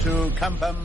to Campham.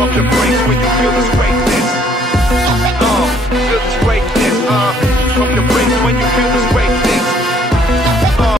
up the brakes when you feel the